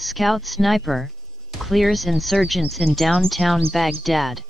Scout Sniper, clears insurgents in downtown Baghdad.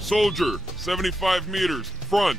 Soldier, 75 meters, front.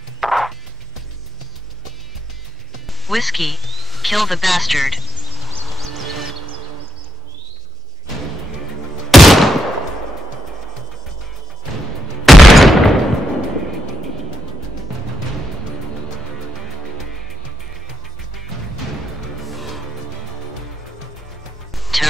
Whiskey, kill the bastard.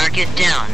Target down.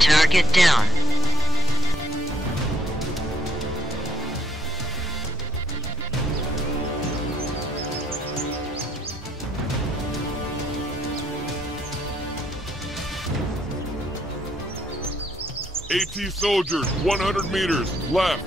Target down. AT soldiers, 100 meters, left.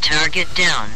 Target down.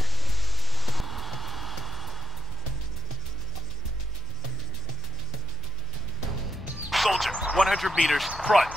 Soldier, 100 meters, front.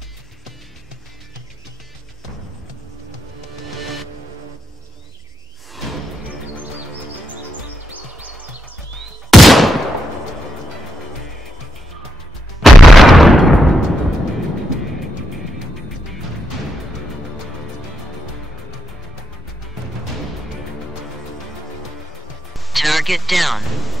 Target down.